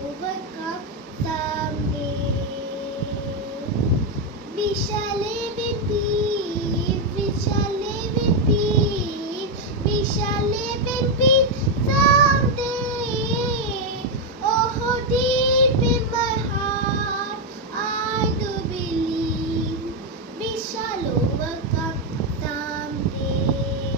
सरोवर का सामने विशाल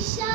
Isha.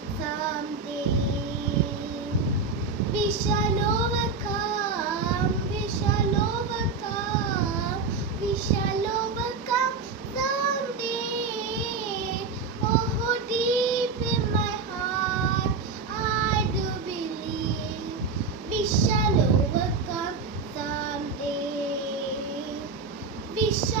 Alicia.